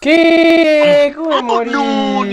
¿Qué? ¿Cómo morí? No,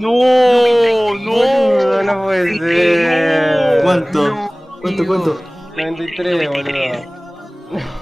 no, no, no, no puede ser. ¿Cuánto? ¿Cuánto, cuánto? 93, boludo.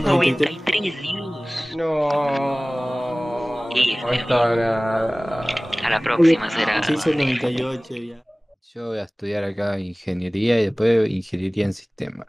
93 views. No. No está nada. A la próxima será. Sí, son 98 ya. Yo voy a estudiar acá ingeniería y después ingeniería en sistemas.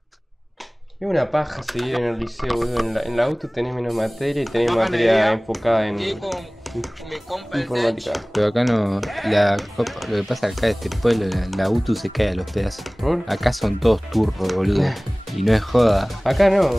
Es una paja seguir en el liceo, boludo. En la, en la auto tenés menos materia y tenés materia enfocada en con mi compa informática. Pero acá no, la copa- lo que pasa acá en este pueblo, la, la UTU se cae a los pedazos. ¿Por? Acá son todos turros, boludo. Y no es joda. Acá no.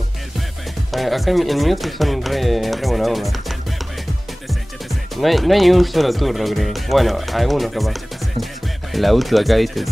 Acá en, mi- en Minuto son re, re buena onda. No hay, no hay ni un solo turro, creo. Bueno, algunos capaz. En la UTU acá, viste,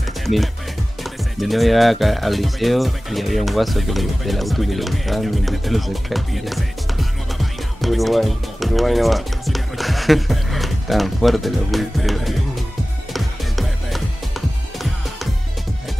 mi novia va acá al liceo y había un guaso que le, de la UTU que le gustaban los. Uruguay. Uruguay no va. Estaban fuertes los pero...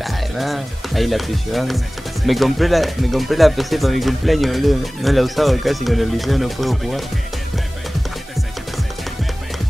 Además, ahí la estoy llevando. Me compré la, me compré la PC para mi cumpleaños, boludo. No la usaba casi con el liceo, no puedo jugar.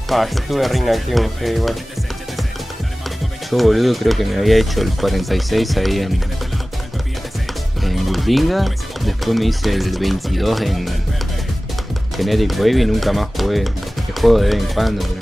Ah, yo estuve re inactivo igual. Yo, boludo, creo que me había hecho el 46 ahí en, en. Después me hice el 22 en Generic Wave y nunca más jugué. Que juego de vez en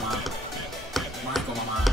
mamá. Marco mamá.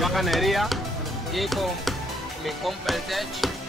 Bacanería. Y con mi compa el Tech.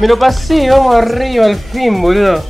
Me lo pasé, vamos arriba al fin, boludo.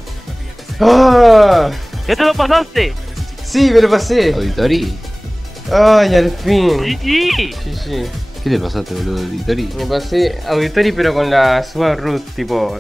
¡Ah! ¡Ya te lo pasaste! Sí, me lo pasé. Auditori, Ay, al fin. ¡Sí! Sí, sí. ¿qué le pasaste, boludo, Auditori? Me pasé Auditori pero con la Subaru Route, tipo...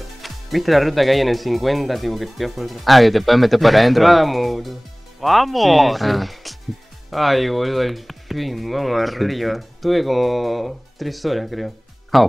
¿Viste la ruta que hay en el 50, tipo que te vas por otro? Ah, que te puedes meter para adentro. Vamos, boludo. ¡Vamos! Sí, Ah, Ay, boludo, al fin, vamos arriba. Tuve como 3 horas, creo. ah,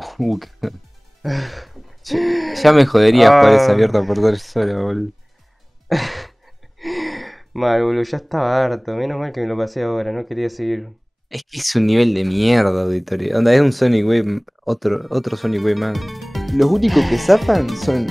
Ya me jodería jugar Ah. esa abierta por tres horas, boludo. Mal, boludo, ya estaba harto. Menos mal que me lo pasé ahora, no quería seguir. Es que es un nivel de mierda, Auditorio. Onda, es un Sonic Wave, otro, otro Sonic Wave más. Los únicos que zafan son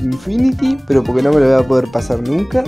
Infinity, pero porque no me lo voy a poder pasar nunca.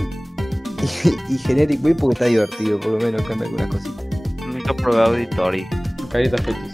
Y, y Generic Wave porque está divertido, por lo menos cambia algunas cositas. Nunca probé Auditori. Carita feliz.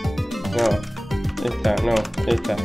No, esta, no, esta.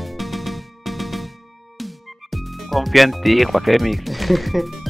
Confía en ti, Joaquín.